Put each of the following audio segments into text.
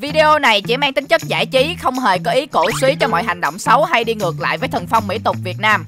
Video này chỉ mang tính chất giải trí, không hề có ý cổ suý cho mọi hành động xấu hay đi ngược lại với thần phong mỹ tục Việt Nam.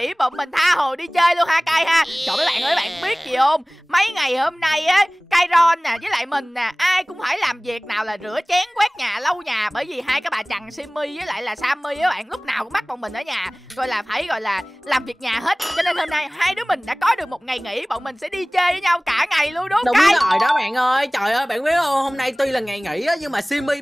Nghỉ bọn mình tha hồ đi chơi luôn ha cay ha? Trời mấy bạn ơi bạn biết gì không? Mấy ngày hôm nay á cay ron nè với lại mình nè ai cũng phải làm việc nào là rửa chén quét nhà lau nhà. Bởi vì hai cái bà chằn Simi với lại là Sammy á bạn lúc nào cũng bắt bọn mình ở nhà. Rồi là phải gọi là làm việc nhà hết. Cho nên hôm nay hai đứa mình đã có được một ngày nghỉ bọn mình sẽ đi chơi với nhau cả ngày luôn đúng Đúng cay rồi đó bạn ơi. Trời ơi bạn biết không? Hôm nay tuy là ngày nghỉ á Nhưng mà Simi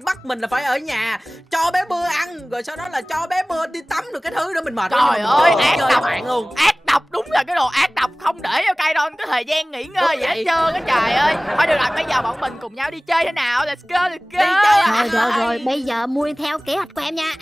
bắt mình là phải ở nhà Cho bé bưa ăn Rồi sau đó là cho bé bưa đi tắm được cái thứ đó mình mệt Trời ơi, ác độc. Với bạn luôn. Ác độc đúng là cái đồ ác độc không để cho cay ron có thời gian nghỉ ngơi gì hết trơn á trời ơi. Thôi được rồi bây giờ bọn mình cùng nhau đi chơi thế nào? Let's go let's go. Đi chơi? Rồi rồi rồi bây giờ mui theo kế hoạch của em nha.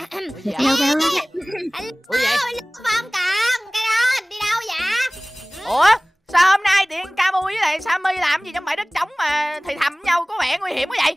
Dạ. Theo theo Ủa vậy? Cầm cái đó đi đâu vậy? Ủa sao hôm nay tiện Camu với lại Sammy làm gì trong bãi đất trống mà thì thầm với nhau có vẻ nguy hiểm quá vậy?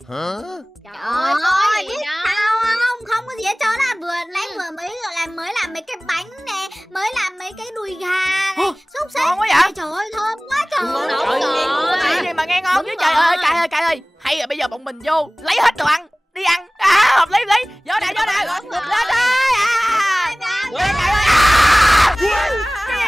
Trời ơi biết sao không? Không có gì hết trơn á. Vừa lấy vừa mới gọi là mới làm mấy cái bánh nè Mới làm mấy cái đùi gà Xúc xích. Ngon quá vậy? Trời ơi thơm quá trời. Ngon trời, ngon cái gì mà nghe ngon chứ? Trời ơi cay ơi cay ơi. Hay là bây giờ bọn mình vô lấy hết đồ ăn đi ăn. À hợp lý hợp lý. Vô đây vô đây. Đúng lên đây. À. Đây, à. Cái gì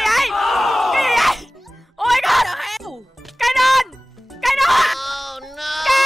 vậy? Cái gì vậy ôi god! Cái đền cái đền cái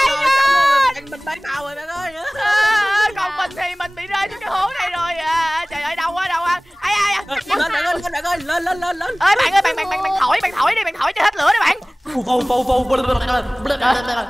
đền Mình bán tàu rồi bạn ơi À, còn mình thì mình bị rơi xuống cái hố này rồi. À. trời ơi đau quá đau quá. Ai ai ai? Lên bạn ơi lên bạn ơi Lên lên lên lên. Ơi bạn ơi bạn bạn bạn bạn thổi bạn thổi đi bạn thổi cho hết lửa đi bạn.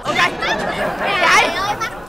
Ok cái gì Trời vậy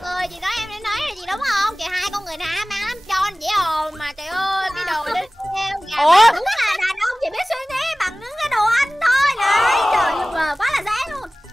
cười chị đó em đã nói là gì đúng không? Chị hai con người nam mang lắm cho anh dễ ồn mà trời ơi cái đồ lên theo. Gà Ủa?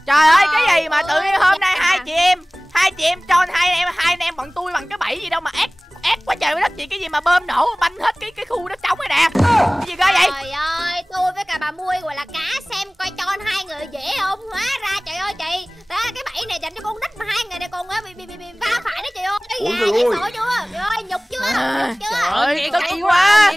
Trời ơi cái gì mà tự nhiên hôm nay hai chị em hai chị em cho hai em hai anh em bọn tôi bằng cái bẫy gì đâu mà ép ép quá trời đất chị. Cái gì mà bơm nổ banh hết cái cái khu đất trống này nè. Cái gì cơ vậy? Trời ơi tôi với cả bà mui gọi là cá xem coi cho anh hai người dễ không? Hóa ra trời ơi chị đó cái bẫy này dành cho con nít mà hai người này còn á bị bị bị bị va phải đó chị ơi. Ôi gà trời dễ ơi. sợ chưa? Trời ơi nhục chưa? À, nhục chưa? trời ơi Nghe tức cay quá.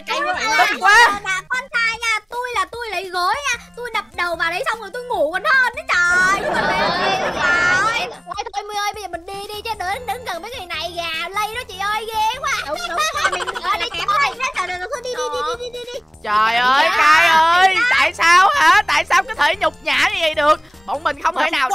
tức quá. con trai nha tôi là tôi lấy gối nha. Tôi đập đầu vào đấy xong rồi tôi ngủ còn hơn đấy trời nhưng mà mê ghê trời thôi thôi my ơi bây giờ mình đi đi chứ đứng đứng gần mấy người này gà lây đó chị ơi ghê quá đúng đúng mình ở đây trời ơi trời trời thôi đi đi đi đi đi đi đi trời ơi cay ơi tại sao hả? Tại sao có thể nhục nhã như vậy được? Bọn mình không thể nào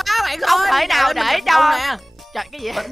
không thể nào để mình cho- trời cái gì vậy?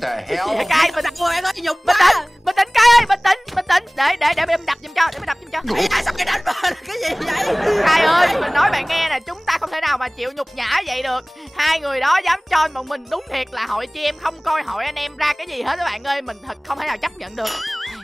Cay bình Ôi bạn ơi nhục bình tĩnh bình tĩnh cay ơi bình tĩnh bình tĩnh. Để để để em đập giùm cho để em đập giùm cho. Tại sao cái đánh mà cái gì vậy? Cay ơi, mình nói bạn nghe nè, chúng ta không thể nào mà chịu nhục nhã vậy được. Hai người đó dám cho bọn mình đúng thiệt là hội chị em không coi hội anh em ra cái gì hết các bạn ơi Mình thật không thể nào chấp nhận được.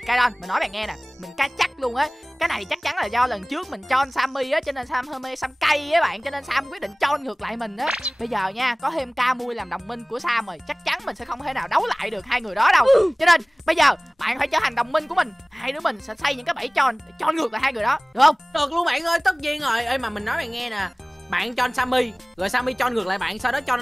Cay Don, mình nói bạn nghe nè, mình cá chắc luôn á cái này chắc chắn là do lần trước mình cho Sammy á Cho nên Sam hơi mê Sam cay á bạn Cho nên Sam quyết định cho ngược lại mình á. Bây giờ nha, có thêm ca mui làm đồng minh của Sam rồi Chắc chắn mình sẽ không thể nào đấu lại được hai người đó đâu. Cho nên bây giờ bạn phải trở thành đồng minh của mình Hai đứa mình sẽ xây những cái bẫy cho để cho ngược lại hai người đó Được không? Được luôn bạn ơi tất nhiên rồi. Ơi mà mình nói bạn nghe nè bạn cho Sammy rồi Sammy cho ngược lại bạn sau đó cho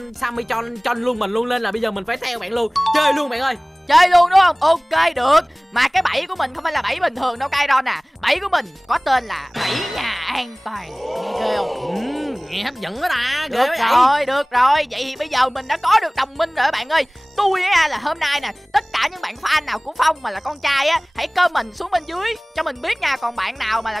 Sammy cho cho luôn mình luôn lên là bây giờ mình phải theo bạn luôn. Chơi luôn bạn ơi chơi luôn đúng không? Ok được. Mà cái bẫy của mình không phải là bẫy bình thường đâu cay ron à. Bẫy của mình có tên là bẫy nhà an toàn. Nghe ghê không? Ừ, nghe hấp dẫn quá ta ghê được vậy. rồi được rồi. Vậy thì bây giờ mình đã có được đồng minh rồi các bạn ơi. Tôi á là hôm nay nè tất cả những bạn fan nào của phong mà là con trai á hãy comment xuống bên dưới cho mình biết nha. Còn bạn nào mà là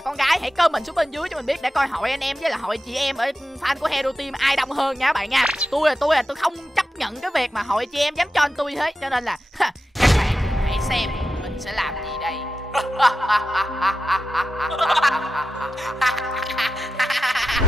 con gái hãy comment xuống bên dưới cho mình biết để coi hội anh em với là hội chị em ở fan của hero team ai đông hơn nha các bạn nha. Tôi là tôi là tôi không chấp nhận cái việc mà hội chị em dám cho anh tôi hết. Cho nên là các bạn hãy xem mình sẽ làm gì đây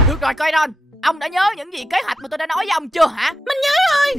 được rồi coi non ông đã nhớ những gì kế hoạch mà tôi đã nói với ông chưa hả?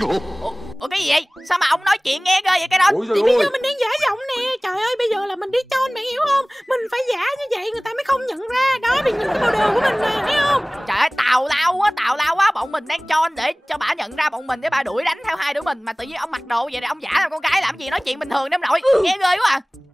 Ủa, ủa cái gì vậy? Sao mà ông nói chuyện nghe ghê vậy cái đó thì bây giờ mình đang giả giọng nè. Trời ơi bây giờ là mình đi chôn bạn hiểu không? Mình phải giả như vậy người ta mới không nhận ra. Đó vì nhìn cái bộ đồ của mình nè thấy không? Trời ơi tào lao quá tào lao quá. Bọn mình đang cho để cho bà nhận ra bọn mình để bà đuổi đánh theo hai đứa mình. Mà tự nhiên ông mặc đồ vậy rồi ông giả làm con gái làm gì nói chuyện bình thường đám nội. Nghe ghê quá à. Mình-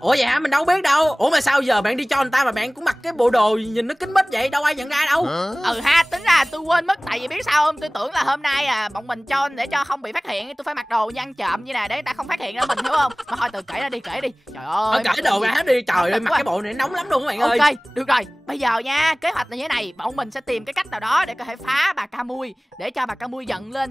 ủa vậy hả? Mình đâu biết đâu. Ủa mà sao giờ bạn đi cho người ta mà bạn cũng mặc cái bộ đồ nhìn nó kính mít vậy? Đâu ai nhận ra đâu. Ừ ha tính ra tôi quên mất. Tại vì biết sao không? Tôi tưởng là hôm nay à bọn mình cho để cho không bị phát hiện tôi phải mặc đồ như ăn trộm như này để người ta không phát hiện ra mình hiểu không? Mà thôi từ kể ra đi kể đi. Trời ơi cởi đồ ra hết đi. Trời ơi mặc cái bộ này nóng lắm luôn các bạn ơi. Ok, được rồi. Bây giờ nha, kế hoạch là như thế này, bọn mình sẽ tìm cái cách nào đó để có thể phá bà Camui để cho bà Camui giận lên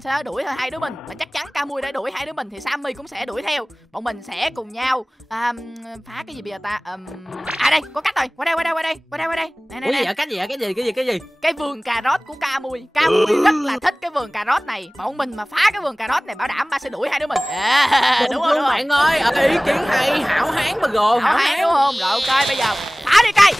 sau đó đuổi theo hai đứa mình. Và chắc chắn Camui đã đuổi hai đứa mình thì Sammy cũng sẽ đuổi theo. Bọn mình sẽ cùng nhau à, phá cái gì bây giờ ta? Ừm, à đây, có cách rồi. Qua đây, qua đây, qua đây, qua đây, qua đây. Này này gì này. vậy cái gì vậy cái gì cái gì cái gì Cái vườn cà rốt của Camui. Camui rất là thích cái vườn cà rốt này. Bọn mình mà phá cái vườn cà rốt này bảo đảm ba sẽ đuổi hai đứa mình. À, đúng rồi, luôn đúng rồi. bạn ơi ờ, ý kiến hay hảo hán mà gồ Hảo hảo hán hán đúng không? Rồi ok, bây giờ phá đi cây.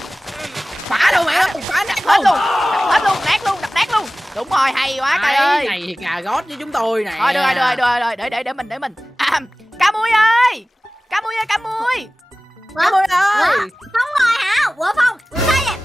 phá đâu bạn ơi phá nát hết luôn luôn đập hết luôn nát luôn đập nát luôn đúng rồi hay quá cây ơi này cà gót với chúng tôi nè thôi được rồi được rồi được rồi, để để để mình để mình à, cá mui ơi cá mui ơi cá mui Cảm ơn ơi hả ủa phong sao vậy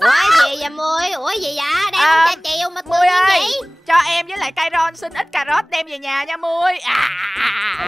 Ủa gì vậy Mui? Ủa gì vậy? Đang À, à, chiều mà nhiên ơi vậy? cho em với lại cây ron xin ít cà rốt đem về nhà nha mui à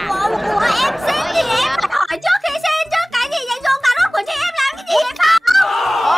ủa, ủa em xin gì em phải hỏi trước khi xin chứ cái gì vậy dùng cà rốt của chị em làm cái gì vậy phong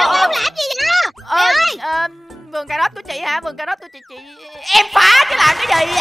Đâu Ồ, em làm gì vậy? ờ, ờ, vườn cà rốt của chị hả vườn cà rốt của chị chị em phá chứ làm cái gì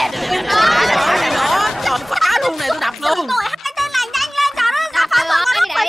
Phá gì nữa trời phá luôn này tôi đập luôn tụi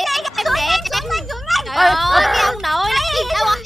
Ơi, chị xuống nhanh xuống nhanh xuống nhanh Trời ơi, cái ông nội đâu rồi?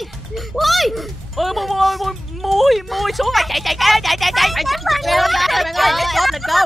ôi mui mui mui mui mui xuống rồi. Chạy chạy chạy chạy chạy chạy Ai chết bạn ơi bạn ơi let's go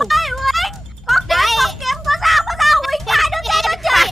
con kiếm con kiếm có sao có sao. Huynh hai đứa kia nó chơi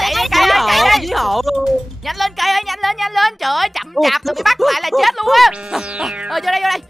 chạy đi ơi hộ chạy đi hộ luôn. Nhanh lên cây ơi nhanh lên nhanh lên. Trời ơi chậm Ui. chạp tôi bị bắt lại là chết luôn á. Ờ vô đây vô đây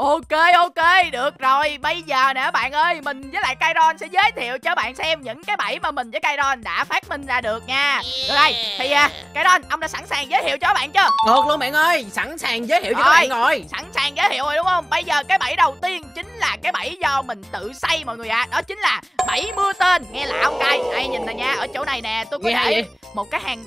ok ok được rồi. Bây giờ nè bạn ơi mình với lại Kairon sẽ giới thiệu cho bạn xem những cái bẫy mà mình với Kairon đã phát minh ra được nha. Rồi đây thì à, Kairon ông đã sẵn sàng giới thiệu cho bạn chưa? Được luôn bạn ơi sẵn sàng giới thiệu cho các Rồi. bạn rồi. sẵn sàng giới thiệu rồi đúng không? Bây giờ cái bẫy đầu tiên chính là cái bẫy do mình tự xây mọi người ạ. Đó chính là bẫy mưa tên. Nghe lạ không cay đây nhìn nè nha ở chỗ này nè tôi có vậy một cái hàng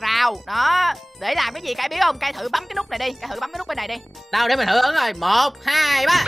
rào. Đó để làm cái gì cay biết không? Cay thử bấm cái nút này đi cay thử bấm cái nút bên này đi. Đâu để mình thử ấn rồi. Một hai ba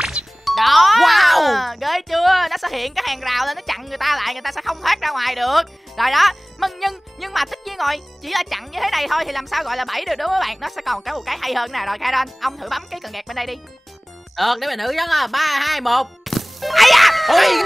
đó. Wow. ghê chưa? Nó sẽ hiện cái hàng rào lên nó chặn người ta lại người ta sẽ không thoát ra ngoài được. Rồi đó nhưng nhưng nhưng mà tất nhiên rồi chỉ là chặn như thế này thôi thì làm sao gọi là bẫy được đúng không các bạn? Nó sẽ còn cái một cái hay hơn nè. Rồi Kairon ông thử bấm cái cần gạt bên đây đi. Được để mình thử ấn rồi ba hai một. Ai da! Ôi!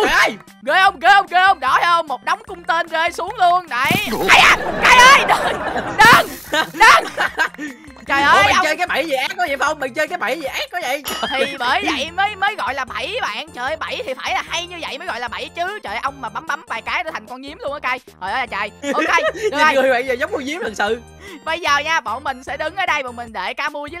Trời ơi! Ghê không? Ghê không? Ghê không? Thấy không? Một đống cung tên rơi xuống luôn. Đấy. Ai da! Cay ơi! Đừng đừng! Đừng trời ủa ơi bạn ông chơi cái bẫy gì ác quá vậy không? Bạn chơi cái bẫy gì ác quá vậy thì bởi vậy mới mới gọi là bẫy bạn. Trời ơi bẫy thì phải là hay như vậy mới gọi là bẫy chứ. Trời ơi, ông mà bấm bấm vài cái nó thành con nhím luôn á cay. Trời ơi là trời. Ok được rồi. người bạn giờ giống con diếm thật sự. Bây giờ nha bọn mình sẽ đứng ở đây bọn mình đợi Camu với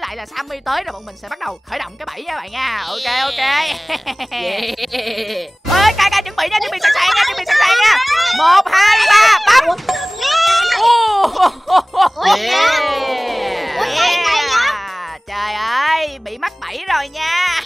lại là Sammy tới rồi bọn mình sẽ bắt đầu khởi động cái bẫy nha bạn nha. Ok ok. Yeah. Ơi cay cay chuẩn bị nha chuẩn bị sẵn sàng nha chuẩn bị sẵn sàng nha. Một hai ba bấm. Ủa yeah Ủa, cay, cay Yeah. trời ơi bị mắc bẫy rồi nha.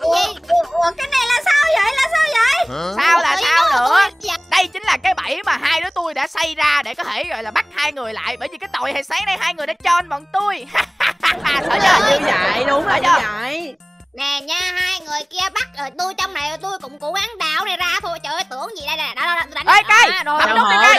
Ủa, ủa cái này là sao vậy? Là sao vậy? Sao là Ủa, sao nữa? dạ, đây chính là cái bẫy mà hai đứa tôi đã xây ra để có thể gọi là bắt hai người lại. Bởi vì cái tội hồi sáng nay hai người đã cho bọn tôi. Sợ chưa? Như vậy đúng là như vậy Nè nha, hai người kia bắt rồi tôi trong này tôi cũng cố gắng đào này ra thôi. Trời ơi, tưởng gì đây nè. Đó, đó, đó, tôi đánh. Ê, Cay, Đó, rồi, bấm nút đi cây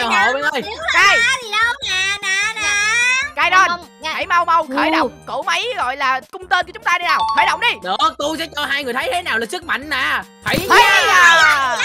cay. gì đâu nè nè nè. Không, nha. hãy mau mau khởi động. Cỗ máy gọi là cung tên của chúng ta đi nào. Khởi động đi. Được tôi sẽ cho hai người thấy thế nào là sức mạnh nè. Nha à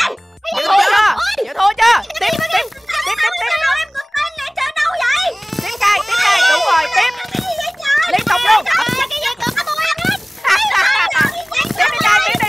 chịu thua chưa? chịu thua chưa? tiếp tiếp tiếp tiếp tiếp. đâu em có tên này chơi đâu vậy? Tiếp cay tiếp cay. Đúng rồi tiếp. liên tục luôn. Cái gì tôi ăn hết.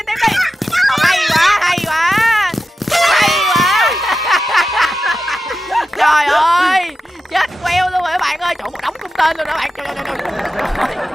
Tên luôn đó bạn trời, trời,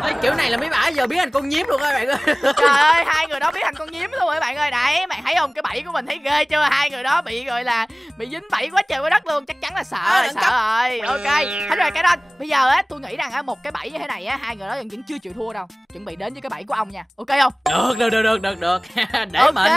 trời, kiểu này là mấy bả giờ biến thành con nhím luôn á bạn ơi. Trời ơi hai người đó biến thành con nhím luôn rồi các bạn ơi. Đấy bạn thấy không? Cái bẫy của mình thấy ghê chưa? Hai người đó bị gọi là bị dính bẫy quá trời quá đất luôn. Chắc chắn là sợ À, rồi sợ rồi. Ok hết rồi cái đó. Bây giờ á tôi nghĩ rằng á một cái bẫy như thế này á hai người đó vẫn chưa chịu thua đâu. Chuẩn bị đến với cái bẫy của ông nha. Ok không? Được được được được được được. Để ok. mình.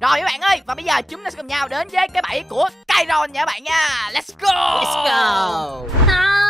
Rồi các bạn ơi và bây giờ chúng ta sẽ cùng nhau đến với cái bẫy của Kairon nha các bạn nha. Let's go. Let's go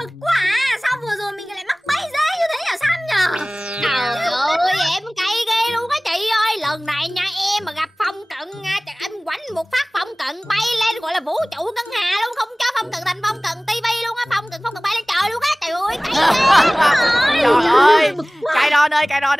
bực quá à. Sao vừa rồi mình lại mắc bay dễ như thế hả Sam nhờ? Trời ơi em cay ghê luôn á chị ơi. Lần này nha em mà gặp phong cận nha Trời em quánh một phát phong cận bay lên gọi là vũ trụ ngân hà luôn Không cho phong cận thành phong cận tivi luôn á. Phong cận phong cận bay lên trời luôn á. Trời ơi cay ghê Trời ơi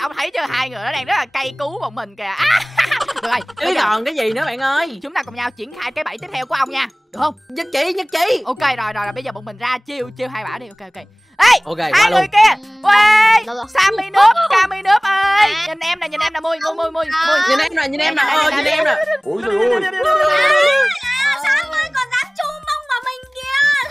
ông thấy chưa? Hai người nó đang rất là cay cú bọn mình kìa. À, được rồi còn cái gì nữa bạn ơi? chúng ta cùng nhau triển khai cái bẫy tiếp theo của ông nha. Được không? Nhất trí nhất trí. Ok rồi rồi, rồi bây giờ bọn mình ra chiêu chiêu hai bả đi. Ok ok. Ê ok hai người luôn. kia. Rồi? Sammy nước Sammy nước ơi. Nhìn em nè nhìn em nè mui mui mui mui mui. Nhìn em nè nhìn em nè. Ờ nhìn em nè. Ôi trời ơi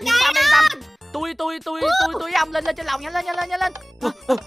yên tâm yên tâm tôi tôi tôi tôi tôi ông lên lên trên lòng nhanh lên nhanh lên nhanh lên.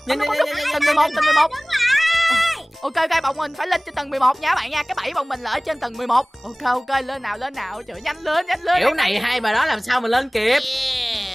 Nhanh nhanh nhanh nhanh tầng 11 tầng 11 Ok ok bọn mình phải lên trên tầng 11 nha các bạn nha. Cái bẫy bọn mình là ở trên tầng 11 Ok ok lên nào lên nào. Trời nhanh lên nhanh lên kiểu này hai bà đó làm sao mà lên kịp?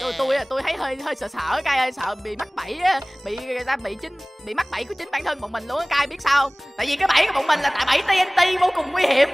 Tôi tôi tôi thấy hơi hơi sợ sợ cay ơi sợ bị mắc bẫy á. Bị người ta bị chính bị mắc bẫy của chính bản thân bọn mình luôn á cay biết sao. Không? tại vì cái bẫy của bọn mình là tại bẫy TNT vô cùng nguy hiểm.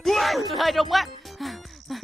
Tôi hơi run á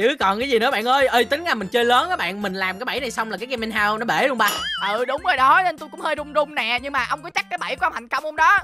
chứ còn cái gì nữa bạn ơi? Ơi tính ra mình chơi lớn các bạn mình làm cái bẫy này xong là cái gaming house nó bể luôn ba. Ừ đúng rồi đó nên tôi cũng hơi run run nè nhưng mà ông có chắc cái bẫy của ông thành công không đó?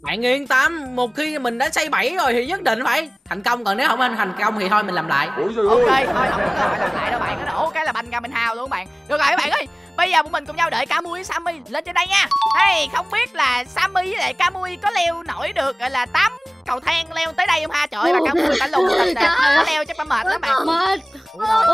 Bạn yên tâm một khi mình đã xây bẫy rồi thì nhất định phải thành công còn nếu không thành công thì thôi mình làm lại. Trời ok ơi? thôi không có phải làm lại đâu bạn nó đổ cái là banh ra bên hào luôn các bạn. Được rồi các bạn ơi bây giờ bọn mình cùng nhau đợi Camui với Sammy lên trên đây nha. Hey không biết là Sammy với lại Camui có leo nổi được gọi là tám cầu thang leo tới đây không ha? Trời ơi bà Camui phải lùn thịt nè. Nó leo chắc bà mệt lắm bạn Mệt. Ui rồi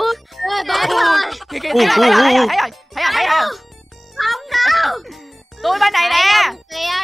thấy rồi thấy rồi thấy rồi thấy rồi. Không đâu. Tôi bên này nè.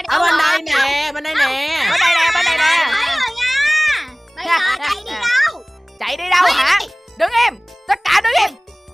ở bên đây nè bên đây nè. Bên đây nè bên đây nè. Thấy rồi nha. Bây giờ chạy đi đâu? Chạy đi đâu hả? Đứng im tất cả đứng im.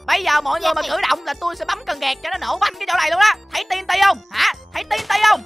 Bây giờ mọi người mà cử động là tôi sẽ bấm cần gạt cho nó nổ banh cái chỗ này luôn á. Thấy TNT không? Hả? Thấy TNT không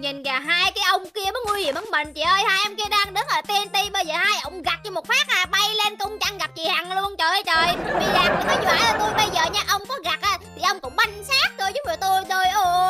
nhìn kìa, hai cái ông kia mới nguy hiểm hơn mình chị ơi, hai em kia đang đứng ở TNT, bây giờ hai ông gặt cho một phát à bay lên cung chăn gặp chị Hằng luôn, trời ơi, trời. Bây giờ đừng có dọa là tôi bây giờ nha, ông có gặt á thì ông cũng banh xác tôi chứ mà tôi tôi, ôi.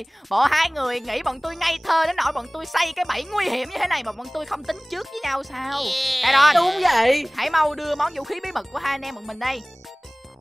Ơi, bộ hai người nghĩ bọn tôi ngây thơ đến nỗi bọn tôi xây cái bẫy nguy hiểm như thế này mà bọn tôi không tính trước với nhau sao? Cái đó, đúng vậy hãy mau đưa món vũ khí bí mật của hai anh em bọn mình đây.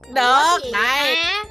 được hả?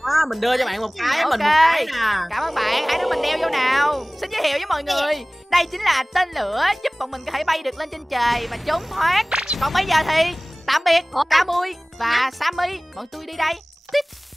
đó, mình đưa cho bạn một cái Ok. mình một cái nè Cảm ơn bạn, hai đứa mình đeo vô nào. Xin giới thiệu với mọi người, đây chính là tên lửa giúp bọn mình có thể bay được lên trên trời và trốn thoát. Còn bây giờ thì tạm biệt Ủa? Camui và Sammy, bọn tôi đi đây.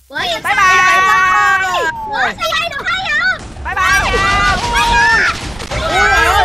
Với Bye bye. Bye bye. Nha.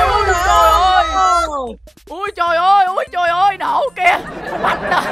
ôi trời ơi. Ui trời ơi, ui trời ơi, nổ kìa. Bạch rồi.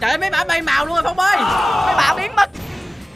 trời ơi mấy bả bay màu luôn rồi phong ơi mấy bạn biến mất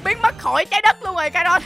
biến mất khỏi trái đất luôn rồi đó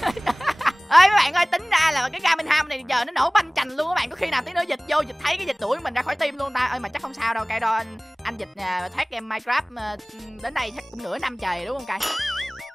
ơi mấy bạn ơi tính ra là cái Garmin Ham này giờ nó nổ banh chành luôn các bạn có khi nào tí nữa dịch vô dịch thấy cái dịch đuổi mình ra khỏi tim luôn ta ơi mà chắc không sao đâu cái đó anh anh dịch à, thoát game Minecraft à, đến đây chắc cũng nửa năm trời đúng không cay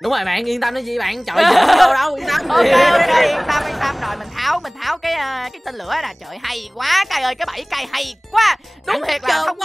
đúng rồi bạn yên tâm nói gì bạn trời ơi đâu yên tâm. Ok ok yên tâm yên tâm. Rồi mình tháo mình tháo cái à, cái tên lửa nè. Trời hay quá cay ơi cái bẫy cay hay quá. Đúng thiệt là Trời thông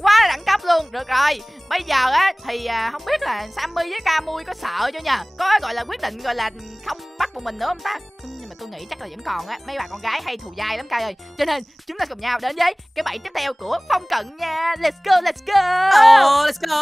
quá là đẳng cấp luôn. Được rồi bây giờ á thì à, không biết là sammy với camui có sợ chưa nha? Có gọi là quyết định gọi là không bắt một mình nữa không ta? Nhưng mà tôi nghĩ chắc là vẫn còn á. Mấy bà con gái hay thù dai lắm cay ơi. Cho nên chúng ta cùng nhau đến với cái bẫy tiếp theo của phong cận nha. Let's go let's go! Oh let's go!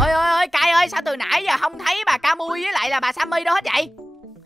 Ôi ôi ôi cay ơi sao từ nãy giờ không thấy bà camui với lại là bà sammy đâu hết vậy?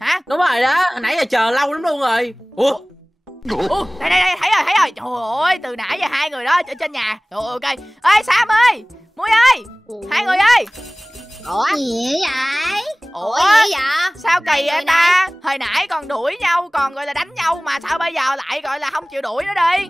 Hả? Đúng rồi đó hồi nãy giờ chờ lâu lắm luôn rồi. Ủa Ủa, đây đây đây thấy rồi thấy rồi. Trời ơi từ nãy giờ hai người đó ở trên nhà. Rồi ok. Ê sam ơi muối ơi hai người ơi Ủa? Gì vậy ủa? Ủa gì vậy? Sao kỳ vậy ta? hồi nãy còn đuổi nhau còn gọi là đánh nhau mà sao bây giờ lại gọi là không chịu đuổi nữa đi?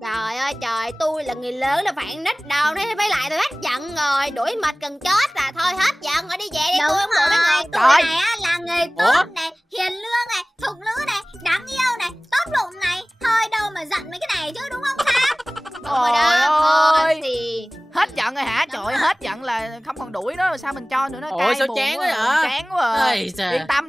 Trời ơi trời tôi là người lớn là phải nít đâu. Thế với lại tôi hết giận rồi Đuổi mệt gần chết là thôi hết giận rồi đi về đi Đúng tôi không đuổi mấy người. Tôi này á là người Ủa? tốt này Hiền lương này Thục nữ này Đáng yêu này Tốt bụng này. Thôi đâu mà giận mấy cái này chứ đúng không rồi Trời đó ơi. Thôi thì hết giận rồi hả? Trời ơi, rồi. hết giận là không còn đuổi nữa rồi sao mình cho nữa nó cay sao buồn chán quá quá à. vậy? chán quá à. Ây da. yên tâm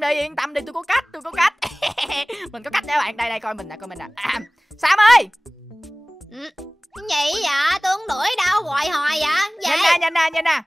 đi yên tâm đi tôi có cách tôi có cách. Mình có cách để bạn. Đây đây coi mình nè coi mình nè. À, sam ơi! Cái gì vậy? Tôi không đuổi đâu Gọi hồi vậy? Nhanh nè nhanh nè nhanh nè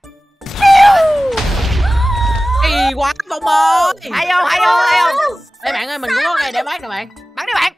kỳ quá phong ơi hay không hay không hay không? Ê bạn ơi mình cũng có cây để bác nè bạn. Bắn đi bạn.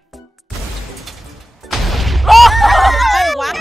Ê quá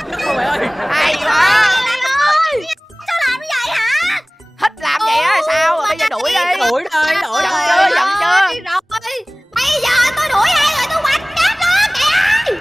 làm vậy á sao? Bây giờ đuổi đi đuổi thôi đuổi thôi giận chưa giận chưa bây giờ tôi đuổi ai rồi tôi quánh đáp đó kìa.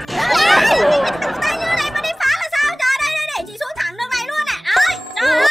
Tay như này mà đi phá là sao? Trời đây đây đây chị xuống thẳng đường này luôn nè. Ơi trời ơi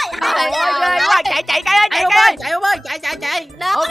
ghê quá chạy chạy cái ơi chạy cái chạy. ông ơi chạy chạy chạy. Ok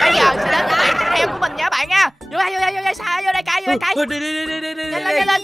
bây giờ sẽ đến cái tiếp theo của mình nha bạn nha. Vô đây vô đây vô đây xa vô đây cay vô đây cay đi đi đi đi đi đi lên lên.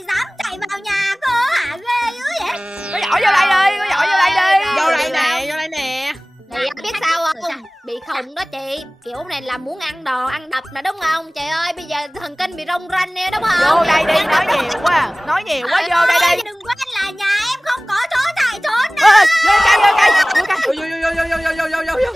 Khùng đó chị Kiểu này là muốn ăn đồ, ăn đập nè đúng không? Trời ơi, bây giờ thần kinh bị rong ranh nè đúng không? vô đây đi nói nhiều quá nói nhiều quá vô đây đi đừng quên là nhà em không có chỗ chạy trốn Ê, vô cay vô cay vô Ui, vô vô vô vô vô vô vô vô vô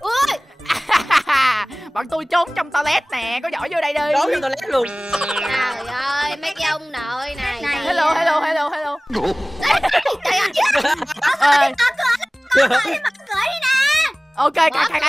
Ui, bọn tôi trốn trong toilet nè có giỏi vô đây đi Trốn vô toilet luôn trời ơi, mấy cái ông nội này Này. hello hello hello hello Trời ơi, Ê, cửa đi nè ok mở cay cay cay cửa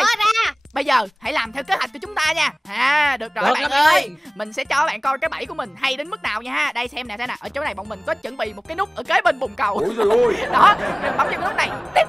ra bây giờ hãy làm theo kế hoạch của chúng ta nha à được rồi Được bạn lắm ơi ơi. mình sẽ cho bạn coi cái bẫy của mình hay đến mức nào nha ha đây xem nè thế nào ở chỗ này bọn mình có chuẩn bị một cái nút ở kế bên bồn cầu Ôi đó đừng bấm vào cái nút này tiếp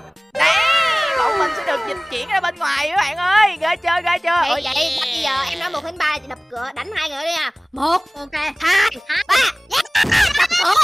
bọn mình sẽ được dịch chuyển ra bên ngoài các bạn ơi ghê chưa ghê chưa Vậy Ôi, vậy, bây giờ em nói một đến ba chị đập cửa, đánh hai người đi nha Một, ok hai, ba Đập cửa, đập Ờ,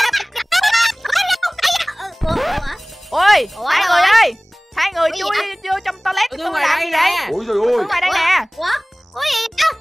ủa? ôi hai người rồi? ơi hai người gì chui vô trong toilet Tôi tôi ngoài làm đây gì nè Ôi trời ơi. Tôi ngoài đây nè. Ủa? Gì đó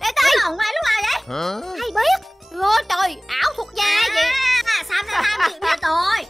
Để tôi ở ngoài lúc nào vậy? Hả? Hay biết? Ôi trời, ảo thuật gia gì? À Sam Sam Sam chị biết rồi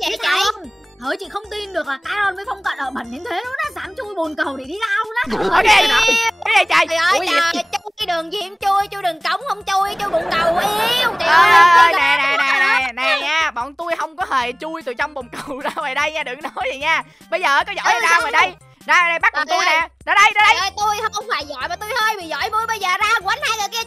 Vậy chị? Thôi chị không tin được là Caron với Phong Cận ở bẩn đến thế luôn á Dám chui bồn cầu để đi lao luôn á ok cái này trời Trời ơi Ủa trời, đường gì em chui, chui đường cống không chui, chui bụng cầu yêu Trời ơi ơi, nè nè nè nè nè nha bọn tôi không có hề chui từ trong bồn cầu ra ngoài đây nha đừng nói vậy nha. Bây giờ có giỏi ra ngoài đây. Ra đây bắt bọn tôi nè. ra đây ra đây. Ơi, tôi không phải giỏi mà tôi hơi bị giỏi vui bây giờ ra quánh hai người kia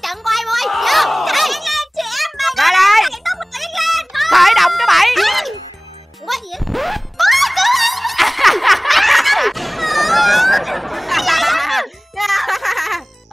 trận coi vui Vô, chạy. ra đây. khởi động cái bẫy. Ủa gì vậy?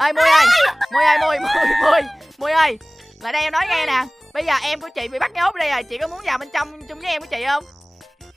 Ơi mui ơi. Mui ơi mui mui mui mui ơi lại đây em nói nghe nè. Bây giờ em của chị bị bắt nhốt đây rồi. Chị có muốn vào bên trong chung với em của chị không?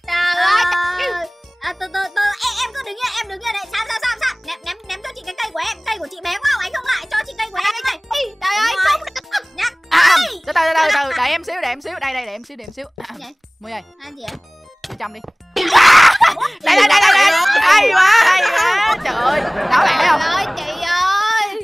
Trời ơi, Ờ, À, từ từ từ. Em em cứ đứng yên em đứng yên đây. Sao sao sao sao? Ném ném ném cho chị cái cây của em. Cây của chị bé quá anh không lại cho chị cây của em đây trời ơi, không. Nhắc. À, từ từ từ từ đợi em xíu đợi em xíu. Đây đây đợi em xíu đợi em xíu. Mui ơi. Anh gì vậy? Vô trong đi. Đây đây đây đây đây. hay quá hay quá. Trời ơi. Đó bạn thấy không? Trời ơi, chị ơi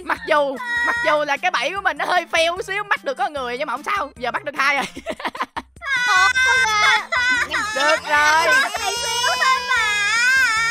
mặc dù mặc dù là cái bẫy của mình nó hơi fail xíu bắt được có người nhưng mà không sao giờ bắt được hai rồi. Được rồi.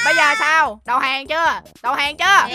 bây giờ sao? Đầu hàng chưa? Đầu hàng chưa?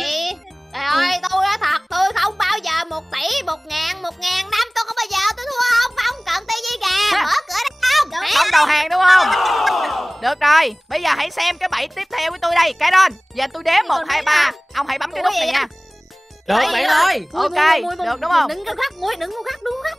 Trời ơi, tôi nói thật, tôi không bao giờ một tỷ, một ngàn, một ngàn năm tôi không bao giờ tôi thua không, không cần tí gì cả, mở cửa ra không? Không đầu hàng đúng không? Được rồi bây giờ hãy xem cái bẫy tiếp theo của tôi đây. Cái đơn giờ tôi đếm một hai ba. ông hãy bấm cái nút này nha được Đấy bạn ơi. Ok. được đúng không? đừng vô góc muối đừng vô góc đúng góc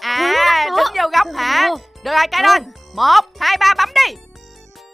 à đứng vô góc hả? Được rồi cái lên một hai ba bấm đi.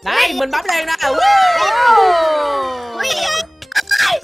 Này mình bấm liền nè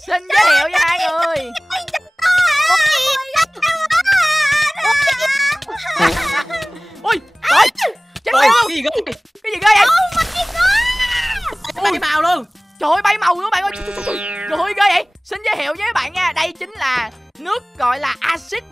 xin giới thiệu với hai người.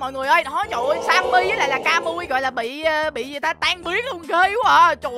Mọi người ơi đó trời ơi sammy với lại là camui gọi là bị ờ, bị gì ta tan biến luôn ghê quá à. Trời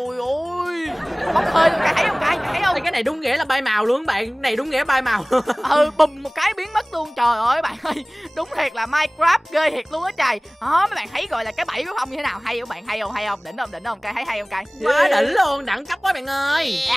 ơi bốc hơi luôn cả thấy không cả thấy không? Cái này đúng nghĩa là bay màu luôn bạn. Cái này đúng nghĩa bay màu ừ bùm một cái luôn. Trời ơi bạn ơi đúng thiệt là minecraft ghê thiệt luôn á trời. Đó mấy bạn thấy gọi là cái bẫy của phong như thế nào? Hay không bạn? Hay không? Hay không? Đỉnh không? Đỉnh không? Cay thấy hay không cay Quá đỉnh luôn đẳng cấp quá bạn ơi.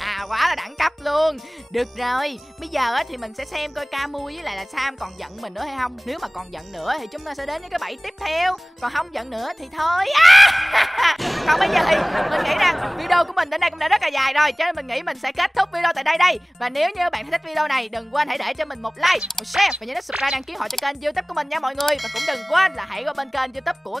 À, quá là đẳng cấp luôn. Được rồi bây giờ á thì mình sẽ xem coi camui với lại là sam còn giận mình nữa hay không. Nếu mà còn giận nữa thì chúng ta sẽ đến với cái bẫy tiếp theo. Còn không giận nữa thì thôi. À! còn bây giờ thì mình nghĩ rằng video của mình đến đây cũng đã rất là dài rồi cho nên mình nghĩ mình sẽ kết thúc video tại đây đây. Và nếu như bạn thích video này đừng quên hãy để cho mình một like một share và nhớ nút subscribe đăng ký họ cho kênh youtube của mình nha mọi người. Và cũng đừng quên là hãy qua bên kênh youtube của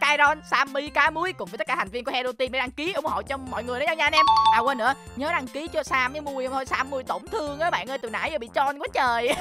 Kairon, Sammy, Cá Muối cùng với tất cả thành viên của Hero Team để đăng ký ủng hộ cho mọi người đó nha anh em. À quên nữa nhớ đăng ký cho Sam với Mui thôi. Sam Mui tổn thương á bạn ơi từ nãy giờ bị tròn quá trời.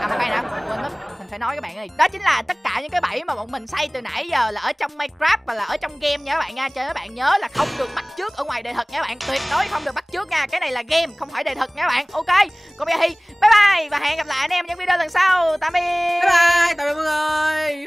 À mà khoan đã quên mất mình phải nói các bạn ơi. Đó chính là tất cả những cái bẫy mà bọn mình xây từ nãy giờ là ở trong Minecraft và là ở trong game nha các bạn nha. Chơi các bạn nhớ là không được bắt trước ở ngoài đời thật nha các bạn. Tuyệt đối không được bắt trước nha. Cái này là game không phải đời thật nha các bạn. Ok còn bây giờ thì bye bye và hẹn gặp lại anh em trong video lần sau tạm biệt Bye bye Tạm biệt mọi người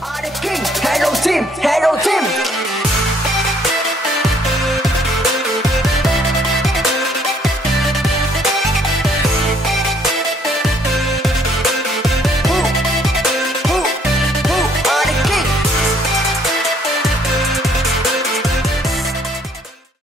Are the king Hello team Hello team